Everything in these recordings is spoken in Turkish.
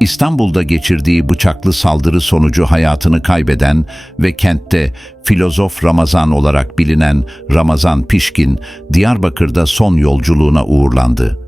İstanbul'da geçirdiği bıçaklı saldırı sonucu hayatını kaybeden ve kentte filozof Ramazan olarak bilinen Ramazan Pişkin, Diyarbakır'da son yolculuğuna uğurlandı.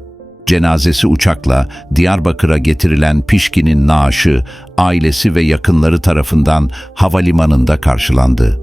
Cenazesi uçakla Diyarbakır'a getirilen Pişkin'in naaşı, ailesi ve yakınları tarafından havalimanında karşılandı.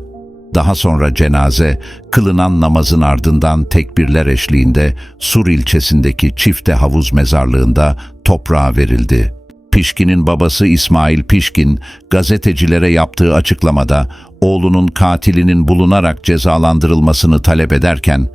Daha sonra cenaze, kılınan namazın ardından tekbirler eşliğinde Sur ilçesindeki Çifte Havuz Mezarlığı'nda toprağa verildi. Pişkin'in babası İsmail Pişkin, gazetecilere yaptığı açıklamada oğlunun katilinin bulunarak cezalandırılmasını talep ederken,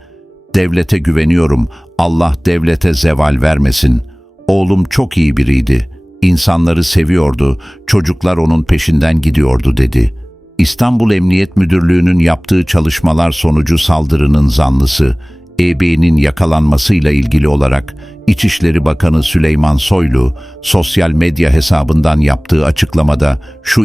Devlete güveniyorum, Allah devlete zeval vermesin. Oğlum çok iyi biriydi. İnsanları seviyordu, çocuklar onun peşinden gidiyordu dedi. İstanbul Emniyet Müdürlüğü'nün yaptığı çalışmalar sonucu saldırının zanlısı, EB'nin yakalanmasıyla ilgili olarak İçişleri Bakanı Süleyman Soylu, sosyal medya hesabından yaptığı açıklamada şu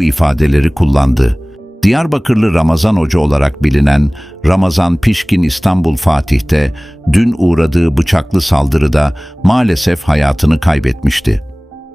ifadeleri kullandı. Diyarbakırlı Ramazan Hoca olarak bilinen Ramazan Pişkin İstanbul Fatih'te dün uğradığı bıçaklı saldırıda maalesef hayatını kaybetmişti.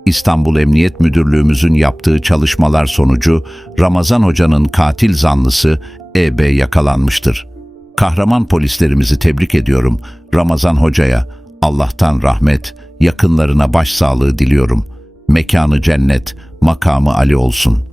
İstanbul Emniyet Müdürlüğümüzün yaptığı çalışmalar sonucu Ramazan Hoca'nın katil zanlısı EB yakalanmıştır. Kahraman polislerimizi tebrik ediyorum. Ramazan Hoca'ya Allah'tan rahmet, yakınlarına başsağlığı diliyorum. Mekanı cennet, makamı Ali olsun.''